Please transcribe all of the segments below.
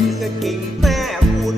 คือกิ่งแม่คุณ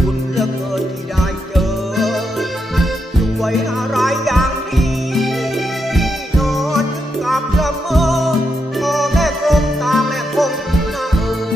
คุณเลือกเกินที่ได้เจอสว้อะไรอย่างนี้นอนกับละเมอพอแม่กมตาแม่คงน้าเออ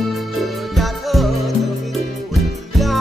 จะเธอเธมีคุณยา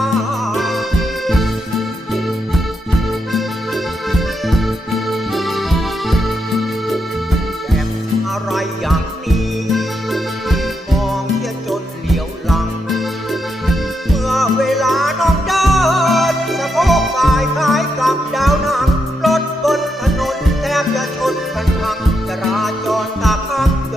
แกมอะไรอย่างนี้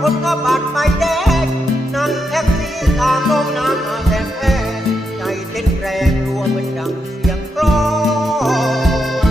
ควักทนกบัตรไม่แดงนั่งแท็กซี่ตามน้องน้ำมาแทนแท้ใจเต้นแรงรัวเหมือนดังเสียงกลอง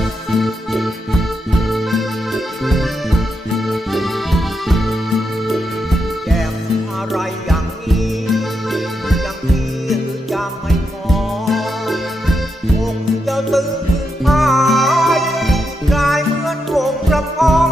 แจมอะไรอย่างนี้อย่างนี้หรือจะไม่มองคงจะตึงพายกลายเหมือนวงระพอง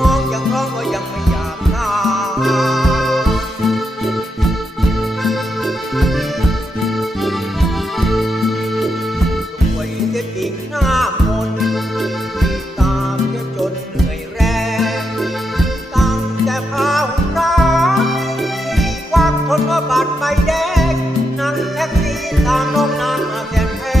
ไฟแดงนั่งแท็กซี่ตามน้องนางมาแกนแพ้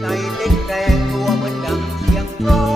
ใจเต้นแรงตัวเหมือนดังเสียงร้อ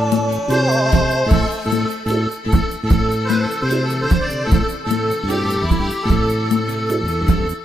ง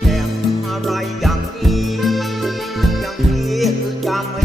แอบอะไรอย่างนี้อย่างนี้คือจำไม่